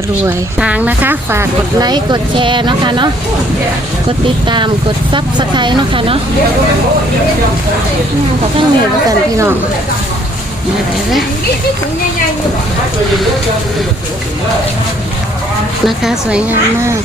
ารวยทางนะคะ ฝากกดไลค์กดแชร์นะคะเนาะกดติดตามกดซับสไครต์นะคะเนาะขอทั้งหมดแล้วกันพี่น้องมาเลยนะคะ สวยงามมาก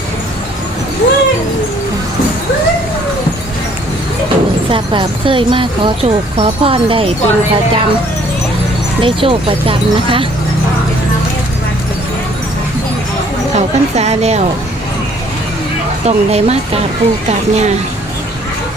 ทราบแบบเคยมากขอโชคขอพรได้เป็นประจำได้โชคประจำนะคะ เขาพรรษาแล้วต้องได้มากราบปูกราบยา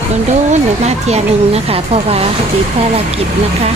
โดนโดนๆได้มาเทียหนึ่งนะคะ เพราะว่าติดภารกิจนะคะ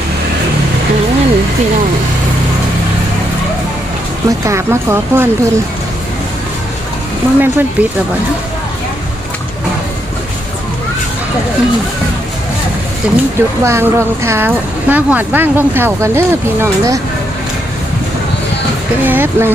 หาเงินพี่น้องมากราบมาขอพรเพิ่นว่าแม่นเพิ่นปิดหรือบ่นะอืมจะมีจุดวางรองเท้า มาหอดว่างรองเท้ากันเด้อพี่น้องเด้อแป๊บหนึง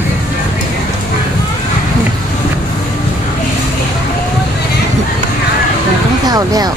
เข้าแล้ว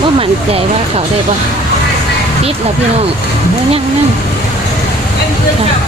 ว่ามั่นใจว่าเขาได้ปะปิดแล้วพี่น้องว่ายังนั่งค่ะ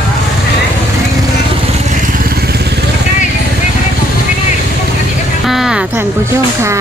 อ่าท่านผู้ชมคะ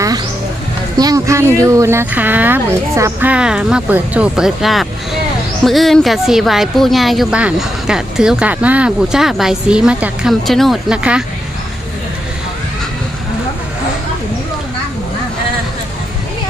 ยังท่านอยู่นะคะเบิกซับผ้ามาเปิดโจเปิดราบมืออื่นกับสีบายปูญาอยู่บ้านกับถือโอกาสมาบูชาบายสีมาจากคำชะโนดนะคะ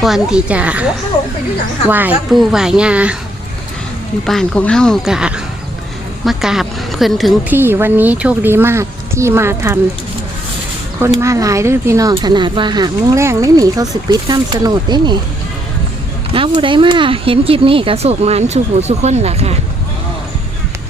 ก่อนที่จะไหว้ปู่ไหว้งาอยู่บ้านของเฮากะมากราบเพิ่นถึงที่วันนี้โชคดีมากที่มาทัน คนมาหลายด้วยพี่น้องขนาดว่าหามุ้งแรงนี่หนีเขาสิปิดข้ามสนุดนี่นี่น้าผู้ใดมาเห็นคลิปนี้กระโศกมันชูหูสุคนล่ะค่ะ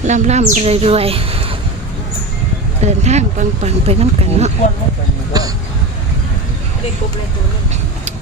ล่ำล่ำรวยรวยเดินทางปังปังๆไปน้ำกันเนาะ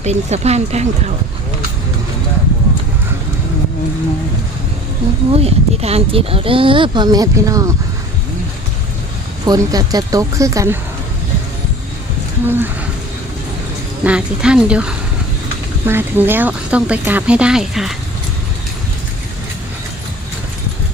เป็นสะพานทางเขาโอ้ยอธิษฐานจิตเอาเด้อพ่อแม่พี่น้องฝนก็จะตกคือกันนาที่ท่านอยู่ มาถึงแล้วต้องไปกราบให้ได้ค่ะ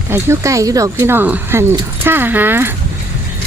แต่ยู่ไกลอยู่ดอกพี่น้องหันข้าหา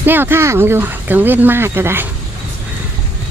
แนวทางอยู่กังเว้นมากก็ได้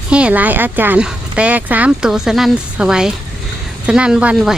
เฮ่หลายอาจารย์ แตกสามตัวสนั่นสวัยสนั่นวันไหว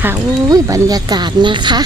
ค่ะอุ้ยบรรยากาศนะคะ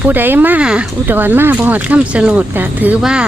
ผู้ใดมาอุดรมาบอดคำสนุดก็ถือว่า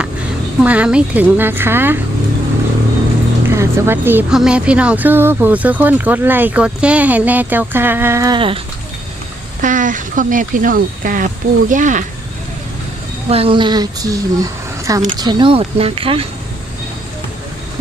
มาไม่ถึงนะคะ ค่ะ สวัสดีพ่อแม่พี่น้องสู้ผู้ซื้อคนกดไลค์กดแจ้ให้แน่เจ้าค่ะพาพ่อแม่พี่น้องกราบปูย่าวังนาคีนคำชะโนดนะคะ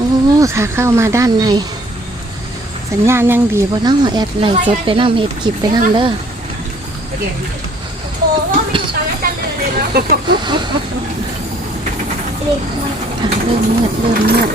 อ้ค่ะเข้ามาด้านใน สัญญาณยังดีบ่เน้องแอดไลฟ์สดไปนั่งเฮ็ดคลิปไปนั่งเด้อค่ะเริ่มมืดเริ่มมืด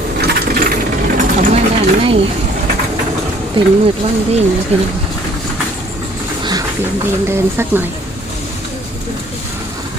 เข้ามาด้านในเป็นมืดว่างเร่งแล้วพี่น้องอะเปลี่ยนเดินเดินสักหน่อย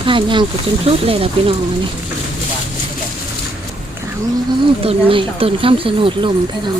ผ่านยางกุจนสุดเลยล่ะพี่น้องวันนี้ขาว ต้นไม้ต้นข้ามสนุดลมพี่น้อง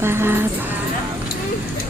ปลา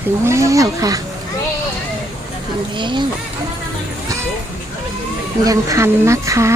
ถึงแล้วค่ะถึงแล้วยังทันนะคะ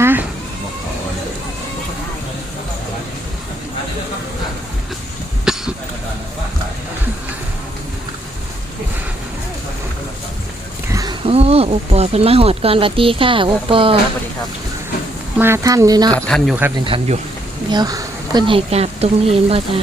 โอ้โอปอเพิ่นมาหอดก่อนวัดดีค่ะ โอปอมาท่านอยู่เนาะครับทันอยู่ครับยังทันอยู่ เดี๋ยวเพิ่นให้กราบตรงนี้เห็นบ่จ้ะ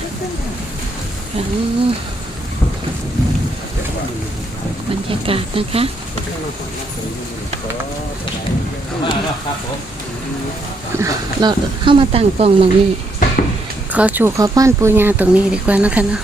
บรรยากาศนะคะเราเข้ามาตั้งกล่องหมองนี้ ขอชูขอพรปูญาตรงนี้ดีกว่านะคะเนาะ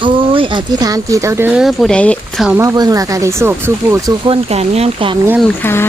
โอ้ย อธิษฐานจิตเอาเด้อผู้ใดเข้ามาเบิ่งและก็ได้โศกสู้ผู้สู้คนการงานการเงินค่ะ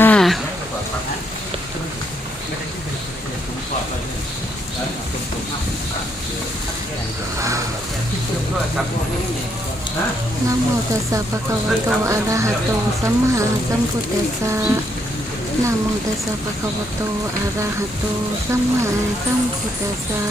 โมตัสสะภะคะวะ โตอะระหะโตสัมมาสัมพุทธัสสะนะโมตัสสะภะคะวะโตอะระหะโตสัมมาสัมพุทธัสสะ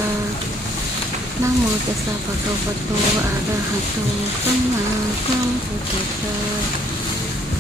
นะโมตัสสะภะคะวะโตอะระหะโตสัมมาสัมพุทธัสสะ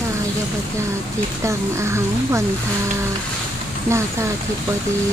กายปจาจิตตังอหังวันทานาคาธิปดี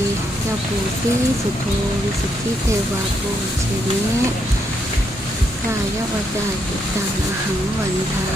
เจ้าปู่ซีสุโธวิสุทธิเทวาปูเชนิ กายปจาจิตตังอหังวันทา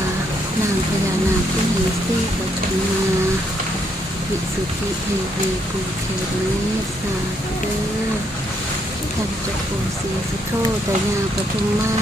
นางพญานาคที่มีซีปทุมาวิสุทธิเทวีปูเชนิสาธุเดอท่านเจ้าปู่ซีสุโธตยาปทุมมา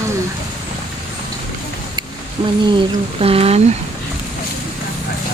มณีลูกหลาน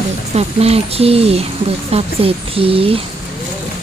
เบิกทรัพย์หน้าขี้ เบิกทรัพย์เศรษฐี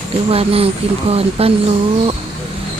หรือว่านางพิมพรปั้นรู้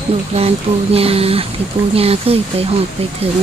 ลูกหลานปูญาที่ปูญาเคยไปหอดไปถึง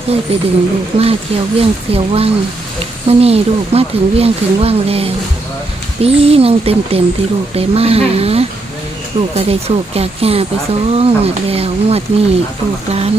เคยไปดึงลูกมาเที่ยวเวียงเที่ยวว่างเมื่อนี้ลูกมาถึงเวียงถึงว่างแล้วปีหนึงเต็มเต็มที่ลูกได้มาหาลูกก็ได้โศกจากงาไปสองงวดแล้วงวดนี้ลูกหลาน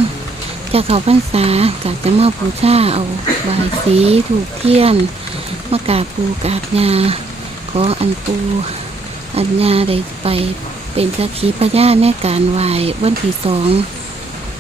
จะเขาพรรษากะจะมาบูชาเอาบายสีถูกเทียนมากาปูกาบยาขออันปูอันยาได้ไป เป็นสักขีพยานในการไหว้วันที่สอง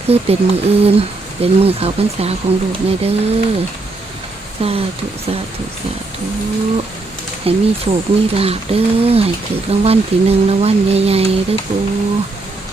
คือเป็นมืออื่น เป็นมือเขาพรรษาของลูกในเด้อสาธุสาธุสาธุให้มีโชคมีลาบเด้อให้ถือรางวัลที่หนึ่งรางวัลใหญ่ๆเด้อปู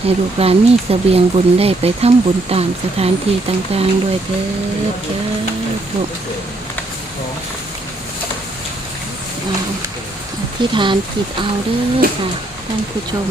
ให้ลูกหลานมีเสบียงบุญได้ไปทำบุญตามสถานที่ต่างๆด้วยเถิดเจ้าถูกเอธิษฐานจิตเอาเด้อค่ะ ท่านผู้ชม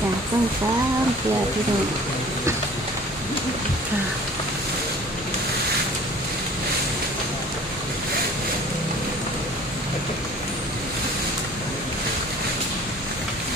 อยากต้องสามเพื่อที่เราค่ะ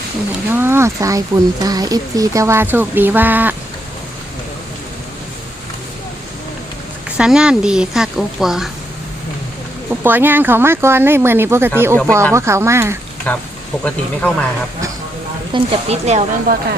เป็นไหนเนาะสายบุญสายเอฟซีแต่ว่าโชคดีว่าสัญญาณดีคักโอปอ โอปอย่างเขามาก่อนเลยเมื่อนี้ปกติครับโอเดี๋ยวปอไม่ทันว่าเขามาครับ ปกติไม่เข้ามาครับ เพิ่นจะปิดแล้วเป็นบ่ค่ะ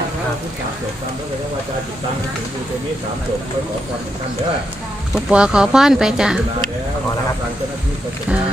โอปอขอพรไปจ้ะขอแล้วครับค่ะ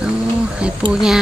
เอาให้ปูยา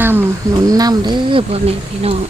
นำหนุนนำเด้อพ่อแม่พี่น้อง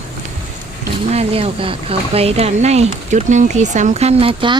สามารถเลี้ยวก็เข้าไปด้านในจุดหนึ่งที่สำคัญนะจ๊ะ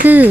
คือ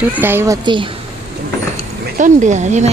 จุดใดวะจิ ต้นเดือใช่ไหม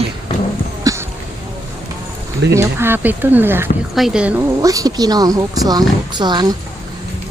ลื่นเดี๋ยวพาไปต้นเดือค่อยๆเดิน โอ้ยพี่น้องหกสองหกสอง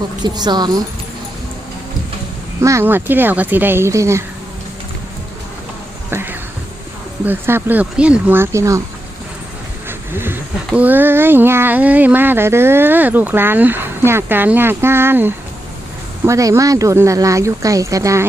หกสิบสองมากงวดที่แล้วกับสีใดอยู่ด้วยนะไปเบิกทราบเลือบเพี้ยนหัวพี่น้องเอ้ยงาเอ้ยมาเด้อเด้อลูกหลานอยากการอยากงานเมื่อใดมาโดนละลาอยู่ไก่ก็ได้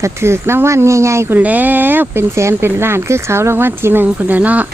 กระถือกรางวัลใหญ่ๆคุณแล้ว เป็นแสนเป็นล้านคือเขารางวัลที่หนึ่งคุณเนาะ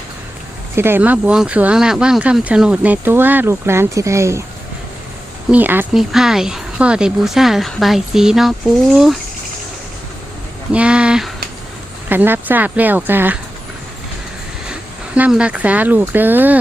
สิได้มาบวงสรวงนะว่างคำชะโนดในตัวลูกหลานสิได้มีอัดมีพ่ายพ่อได้บูชาใบสีเนาะปูย่าขันรับทราบแล้วกะนำรักษาลูกเด้อ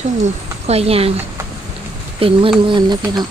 ช่วงคอยยาง เป็นเมื่อนๆแล้วพี่น้อง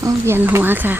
เอาเวียนหัวค่ะ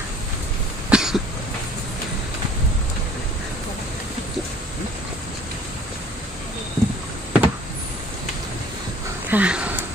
ค่ะ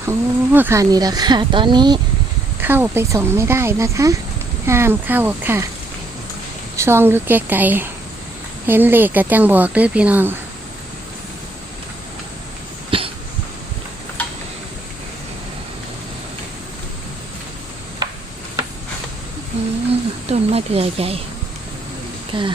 โอ้ค่ะนี่แหละค่ะ ตอนนี้เข้าไปส่องไม่ได้นะคะ ห้ามเข้าค่ะซองอยู่ไกลๆเห็นเลขกระจังบอกด้วยพี่น้อง อืม ต้นมะเดื่อใหญ่ค่ะ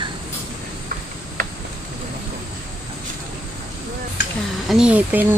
ค่ะ อันนี้เป็น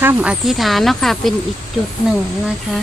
ถ้ำอธิษฐานเนาะค่ะ เป็นอีกจุดหนึ่งนะคะ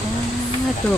สาธุ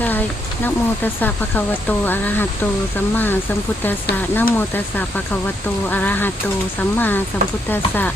กายนะโมตัสสะภะคะวะโตอะระหะโตสัมมาสัมพุทธัสสะนะโมตัสสะภะคะวะโตอะระหะโตสัมมาสัมพุทธัสสะ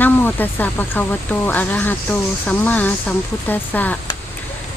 นโมตัสสะภะคะวะโตอะระหะโต สัมมาสัมพุทธัสสะ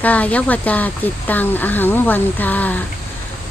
กายวจาจิตตัง อหังวันทา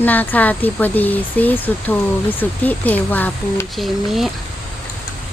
นาคาธิบดีสีสุโธ วิสุทธิเทวาปูเชมิ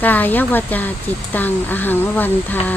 กายวจาจิตตัง อหังวันทา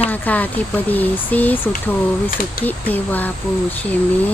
นาคาธิบดีสีสุโธ วิสุทธิเทวาปูเชมิ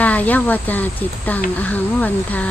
กายวาจาจิตตังอหังวันทา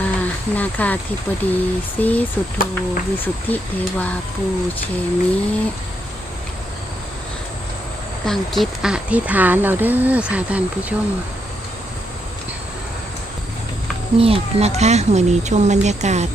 นาคาธิปดีสีสุทโธวิสุทธิเทวาปูเชมิตั้งจิตอธิษฐานเราเด้อค่ะท่านผู้ชม เงียบนะคะเหมือนนี้ชมบรรยากาศ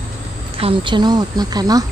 คำชะโนดนะคะเนาะ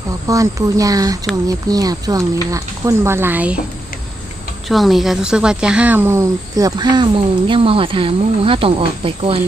ขอพรปูญาช่วงเงียบๆช่วงนี้ละคนบ่หลาย ช่วงนี้ก็รู้สึกว่าจะห้าโมงเกือบห้าโมงยังมาหอดหาโมงห้าต้องออกไปก่อน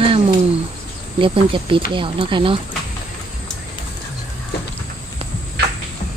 ห้าโมงเดี๋ยวเพิ่นจะปิดแล้วเนาะคะเนาะ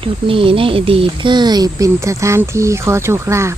จุดนี้ในอดีตเคยเป็นสถานที่ขอโชคลาภ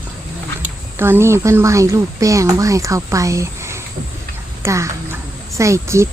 ตอนนี้เพิ่นบ่าให้รูปแป้งบ่าให้เข้าไปกาบใส่จิต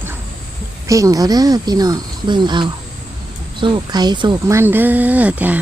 เพ่งเอาเด้อพี่น้องเบิ่งเอาโศกไข่โศกมันเด้อจ้า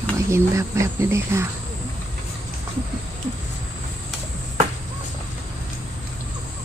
ก็เห็น แบบนี้เลยค่ะ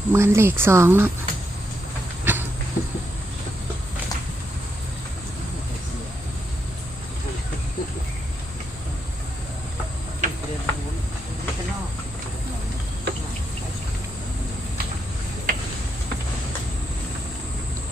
เหมือนเลขสองเนาะ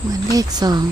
เหมือนเลขสอง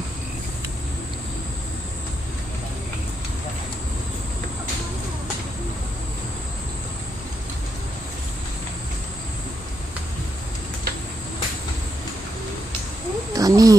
ตอนนี้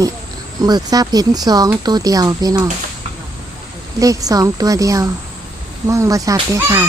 เบิกทราบเห็นสองตัวเดียวพี่น้องเลขสองตัวเดียวมองบริษัทเลยค่ะ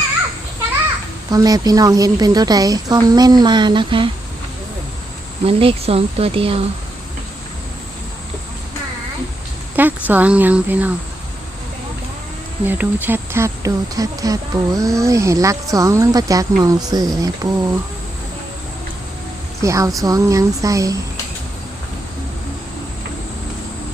พ่อแม่พี่น้องเห็นเป็นตัวใดคอมเมนต์มานะคะ เหมันเลขสองตัวเดียวจักสองยังพี่น้องเดี๋ยวดูชัดๆดูชัดๆปูเอ้ยให้ลักสองมันประจักษ์มองสื่อเลยปูสิเอาสองยังใส่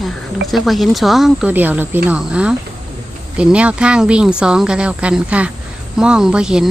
ค่ะ รู้สึกว่าเห็นสองตัวเดียวแล้วพี่น้องเอ้าเป็นแนวทางวิ่งสองก็แล้วกันค่ะ มองบ่เห็น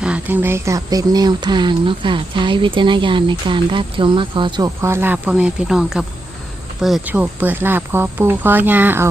ค่ะทั้งใดก็เป็นแนวทางเนาะค่ะ ใช้วิจารณญาณในการรับชมมาขอโชคขอลาบพ่อแม่พี่น้องกับเปิดโชคเปิดลาบขอปูขอยาเอา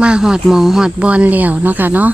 มาหอดหมองหอดบอลแล้วเนาะค่ะเนาะ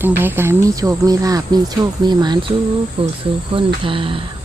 จังใดก็มีโชค มีลาบ มีโชค มีหมานสู้ผู้สู้คนค่ะ